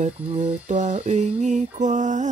Phật người tòa uy nghi quá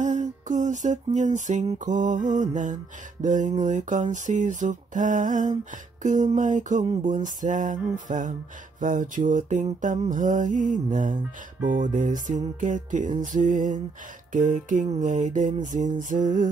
Cứu giúp nhân sinh khổ nạn. Đời người con si dục tham cứ mãi không buồn sáng phàm, Vào chùa tinh tâm hỡi nàng. Bồ đề xin kết thiện duyên, Kể kinh ngày đêm gìn giữ.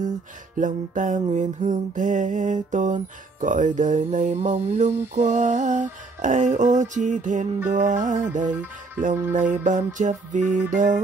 Lòng ta nguyện hương thế tôn, Cõi đời này mong lung quá. Ai ô chi thêm đóa đầy, Lòng này bám chấp vì đâu?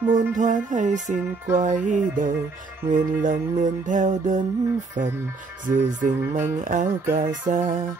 Muốn thoát hay xin quay đầu Nguyện lòng nương theo đơn phần dù dình manh áo cà sa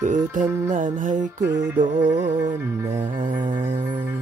Tự thân nạn hay cứ đốn nàng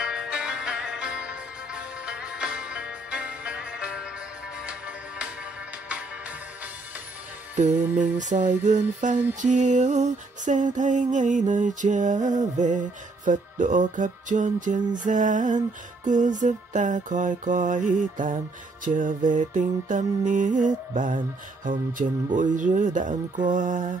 Tự mình soi gương phản chiếu, Sẽ thấy ngay nơi trở về. Phật độ khắp chốn trần gian Cứu giúp ta khỏi cõi tạm Trở về tinh tâm niết bàn, Hồng trần bụi rứa đạm qua.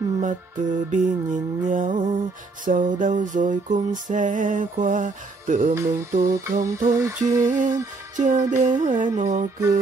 Mắt từ bi nhìn nhau, sau đâu rồi cũng sẽ qua. Tự mình tu không thôi chuyến chờ để hẹn hò cửa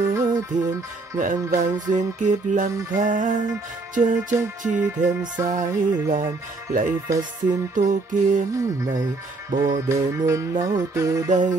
thiền ngàn vàng duyên kiếp lầm than, chớ chắc chi thêm sai loạn lạy phật xin tu kiến này, bồ đề nương náu từ đây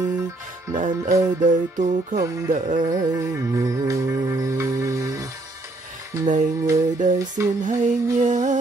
nạn ơi đời tu không đợi người. Này người đời xin hãy nhớ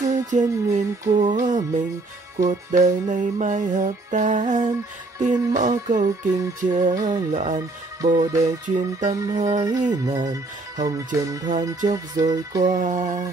giữ chân nguyện của mình. Cuộc đời này mai hợp tan tiên mõ câu kinh chữa loạn. Bồ đề chuyên tâm hỡi ngàn, hồng trần thoáng chốc rồi qua.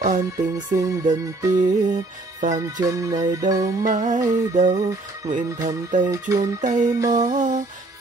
Oan tình sinh đần tiếp phàm trần này đâu mãi đâu. Nguyện thầm tay chuồn tay mó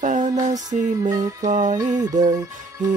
pha na si mê cõi đời hi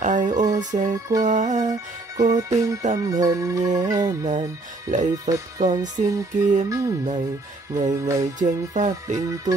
ai ô sẽ qua cô tinh tâm hơn nhé nàn lạy phật, con xin kiếm này, ngày ngày tranh pháp định tu.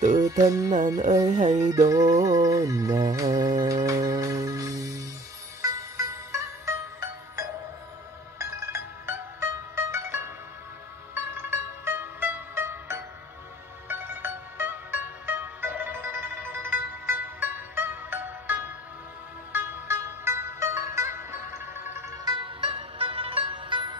Tự thân nàn ơi hay đố nàng.